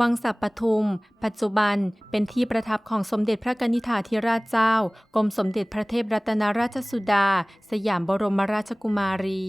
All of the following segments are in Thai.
วังสัปปทุม ปัจจุบันเป็นที่ประทับของสมเด็จพระกนิธิาธิราชเจ้า กรมสมเด็จพระเทพรัตนราชสุดา สยามบรมราชกุมารี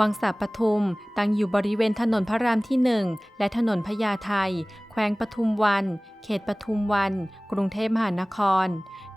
วังสาปทุม ตั้งอยู่บริเวณถนนพระรามที่หนึ่งและถนนพญาไทแขวงปทุมวัน เขตปทุมวัน กรุงเทพมหานคร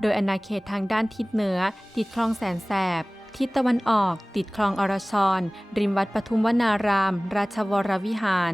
โดยอาณาเขตทางด้านทิศเหนือ ติดคลองแสนแสบ ทิศตะวันออก ติดคลองอรชร ริมวัดปทุมวนาราม ราชวรวิหาร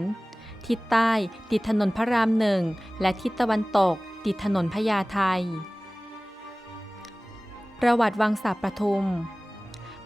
ทิศใต้ ติดถนนพระรามหนึ่งและทิศตะวันตก ติดถนนพญาไทประวัติวังสาปทุม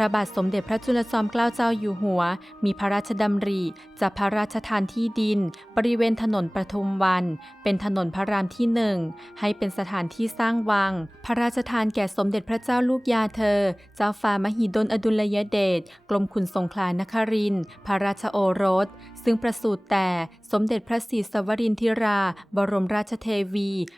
ระบาทสมเด็จพระจุลจอมเกล้าเจ้าอยู่หัว มีพระราชดำริจะพระราชทานที่ดิน บริเวณถนนประทุมวัน เป็นถนนพระรามที่หนึ่งให้เป็นสถานที่สร้างวัง พระราชทานแก่สมเด็จพระเจ้าลูกยาเธอ เจ้าฟ้ามหิดลอดุลยเดชกรมขุนสงขลานคริน พระราชโอรส ซึ่งประสูติแต่สมเด็จพระศรีสวรินทิรา บรมราชเทวี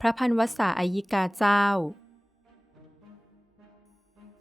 พระพันวษาอายิกาเจ้า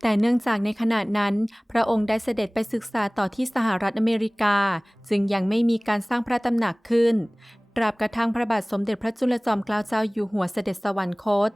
แต่เนื่องจากในขณะนั้น พระองค์ได้เสด็จไปศึกษาต่อที่สหรัฐอเมริกา จึงยังไม่มีการสร้างพระตำหนักขึ้นตราบกระทั่งพระบาทสมเด็จพระจุลจอมเกล้าเจ้าอยู่หัวเสด็จสวรรคต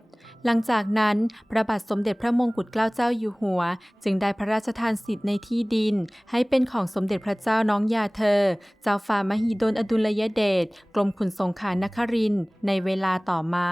หลังจากนั้นพระบาทสมเด็จพระมงกุฎเกล้าเจ้าอยู่หัว จึงได้พระราชทานสิทธิ์ในที่ดิน ให้เป็นของสมเด็จพระเจ้าน้องยาเธอ เจ้าฟ้ามหิดลอดุลยเดชกรมขุนสงขานครินในเวลาต่อมา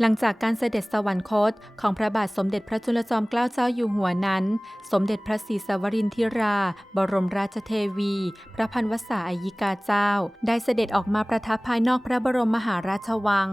หลังจากการเสด็จสวรรคตของพระบาทสมเด็จพระจุลจอมเกล้าเจ้าอยู่หัวนั้น สมเด็จพระศรีสวรินทิรา บรมราชเทวี พระพันวษาอายิกาเจ้า ได้เสด็จออกมาประทับภายนอกพระบรมมหาราชวัง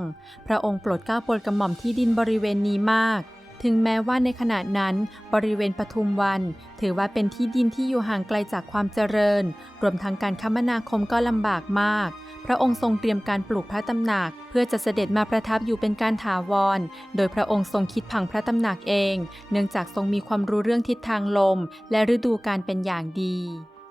พระองค์โปรดเกล้าโปรดกระหม่อมที่ดินบริเวณนี้มาก ถึงแม้ว่าในขณะนั้นบริเวณปทุมวัน ถือว่าเป็นที่ดินที่อยู่ห่างไกลจากความเจริญ รวมทั้งการคมนาคมก็ลำบากมาก พระองค์ทรงเตรียมการปลูกพระตำหนัก เพื่อจะเสด็จมาประทับอยู่เป็นการถาวร โดยพระองค์ทรงคิดผังพระตำหนักเอง เนื่องจากทรงมีความรู้เรื่องทิศทางลม และฤดูกาลเป็นอย่างดี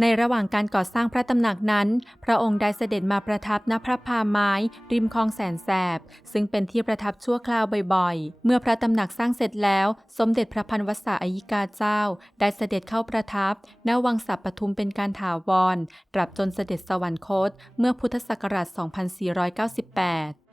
ในระหว่างการก่อสร้างพระตำหนักนั้น พระองค์ได้เสด็จมาประทับณพระพาไม้ ริมคลองแสนแสบ ซึ่งเป็นที่ประทับชั่วคราวบ่อยๆ เมื่อพระตำหนักสร้างเสร็จแล้ว สมเด็จพระพันวษาอายิกาเจ้า ได้เสด็จเข้าประทับ ณ วังสัปปทุมเป็นการถาวร ตราบจนเสด็จสวรรคต เมื่อพุทธศักราช 2498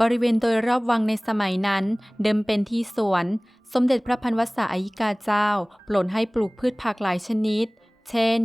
บริเวณโดยรอบวังในสมัยนั้น เดิมเป็นที่สวน สมเด็จพระพันวษาอายิกาเจ้าโปรดให้ปลูกพืชผักหลายชนิด เช่น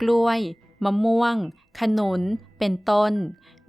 กล้วย มะม่วง ขนุน เป็นต้น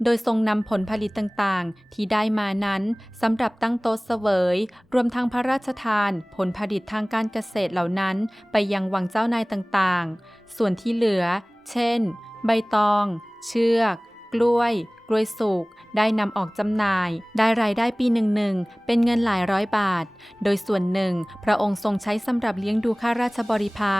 โดยทรงนำผลผลิตต่างๆ ที่ได้มานั้นสำหรับตั้งโต๊ะเสวย รวมทั้งพระราชทาน ผลผลิตทางการเกษตรเหล่านั้น ไปยังวังเจ้านายต่างๆ ส่วนที่เหลือ เช่น ใบตอง เชือก กล้วย กล้วยสุก ได้นำออกจำหน่าย ได้รายได้ปีหนึ่งหนึ่งเป็นเงินหลายร้อยบาท โดยส่วนหนึ่ง พระองค์ทรงใช้สำหรับเลี้ยงดูข้าราชบริพา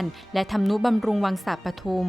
รและทำนุบำรุงวังสาปทุม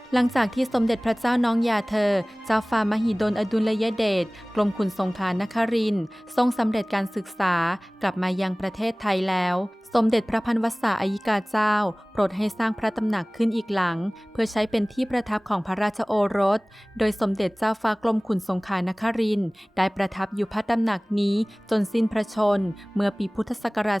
หลังจากที่สมเด็จพระเจ้าน้องยาเธอ เจ้าฟ้ามหิดลอดุลยเดช กรมขุนสงขลานคริน ทรงสำเร็จการศึกษากลับมายังประเทศไทยแล้ว สมเด็จพระพันวษาอายิกาเจ้า โปรดให้สร้างพระตำหนักขึ้นอีกหลัง เพื่อใช้เป็นที่ประทับของพระราชโอรส โดยสมเด็จเจ้าฟ้ากรมขุนสงขลานคริน ได้ประทับอยู่พระตำหนักนี้จนสิ้นพระชน เมื่อปีพุทธศักราช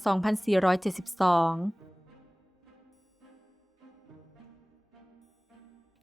2472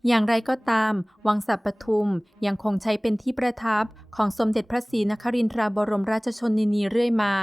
อย่างไรก็ตาม วังสัปทุมยังคงใช้เป็นที่ประทับของสมเด็จพระศรีนครินทราบรมราชชนนีเรื่อยมา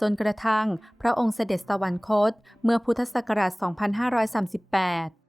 จนกระทั่งพระองค์เสด็จสวรรคต เมื่อพุทธศักราช 2538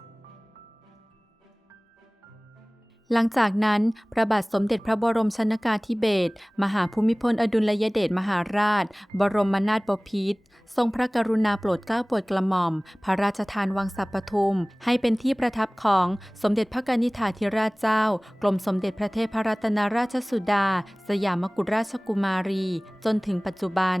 หลังจากนั้นพระบาทสมเด็จพระบรมชนกาธิเบศรมหาภูมิพลอดุลยเดชมหาราช บรมนาถบพิตรทรงพระกรุณาโปรดเกล้าโปรดกระหม่อม พระราชทานวังสัปปทุม ให้เป็นที่ประทับของสมเด็จพระกนิษฐาธิราชเจ้า กรมสมเด็จพระเทพรัตนราชสุดา สยามกุฎราชกุมารี จนถึงปัจจุบัน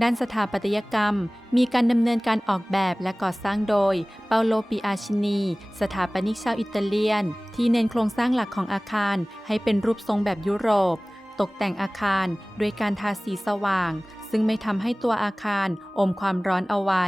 ด้านสถาปัตยกรรม มีการดำเนินการออกแบบและก่อสร้างโดย เปาโลปิอาชินี สถาปนิกชาวอิตาเลียน ที่เน้นโครงสร้างหลักของอาคาร ให้เป็นรูปทรงแบบยุโรป ตกแต่งอาคารด้วยการทาสีสว่าง ซึ่งไม่ทำให้ตัวอาคารอมความร้อนเอาไว้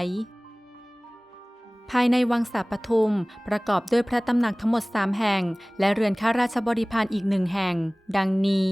ภายในวังสาปทุม ประกอบด้วยพระตำหนักทั้งหมด 3 แห่ง และเรือนข้าราชบริพารอีกหนึ่งแห่ง ดังนี้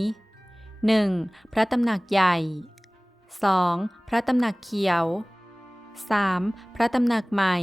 1. พระตำหนักใหญ่ 2. พระตำหนักเขียว 3. พระตำหนักใหม่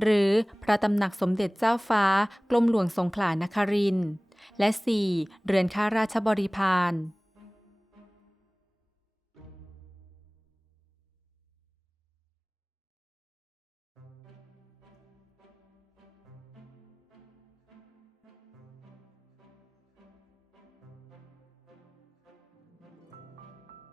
หรือพระตำหนักสมเด็จเจ้าฟ้ากรมหลวงสงขลานครินทร์และ 4. เรือนข้าราชบริพาร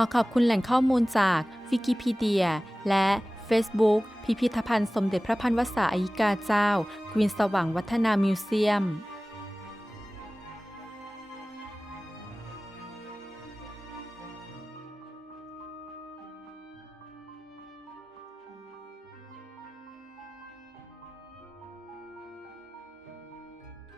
อขอบคุณแหล่งข้อมูลจากวิกิพีเดีย และ Facebook พิพิธภัณฑ์สมเด็จพระพันวษาอัยกาเจ้า กวินสว่างวัฒนามิวเซียม